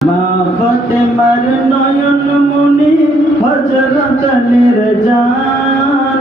মা নয়ন মুনি হজরত নির্জান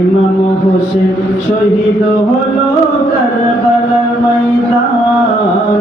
ইমাম হোসেন শহীদ হলো কারবালার ময়দান।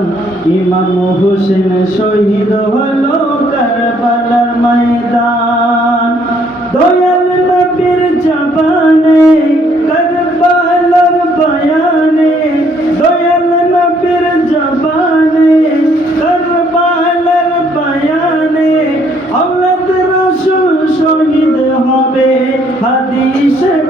ইমাম হোসেন শহীদ হলো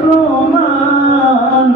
প্রমাণ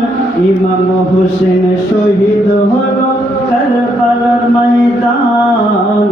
ইমাম হোসেন শহীদ হলো কারবালার ময়দান।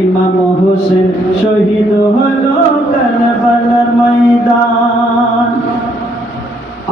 ইমাম হোসেন শহীদ হলো কারবালার ময়দান।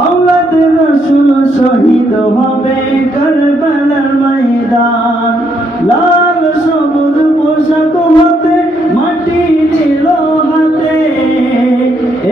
আওলাদ রসুল শহীদ হবে কারবালার ময়দান। লাল সবুজ পোশাক হতে, মাটি নিল হাতে।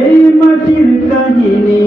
এই মাটির কাহিনী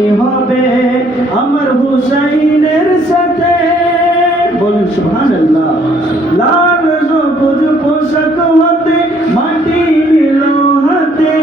লাল সবুজ পোশাক হতে, মাটি নিল হাতে।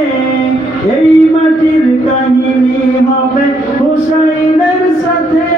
এই মাটির কাহিনী হবে হুসাইনের সাথে।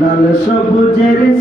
লাল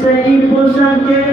সেই পোশাকে।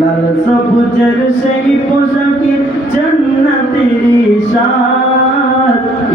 লাল সবুজের সেই পোশাকে জান্নাতের ইশার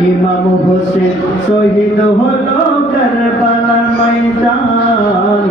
ইমাম হোসেন শহীদ হলো কারবালার ময়দান।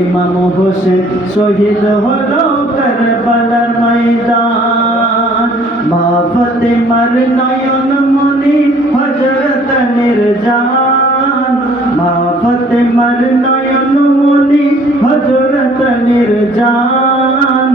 ইমাম হোসেন শহীদ হলো কারবালার ময়দান। মা ফতেমার নয়ন মনি হজরত নির্জান। মা ফতেমার নয়ন মনি হজরত নির্জান।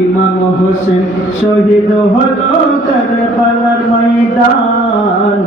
ইমাম হোসেন শহীদ হলো কারবালার ময়দান,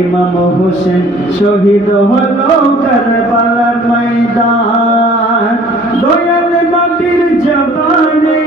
ইমাম হোসেন শহীদ হলো কারবালার ময়দান। দয়াল নবীর জবানে,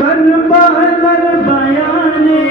কারবালার বয়ানে,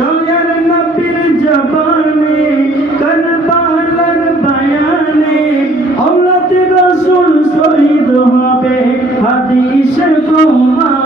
দয়াল নবীর জবানে, কারবালার বয়ানে। আওলাদ রাসূল শহীদ হবে হাদিস প্রমাণ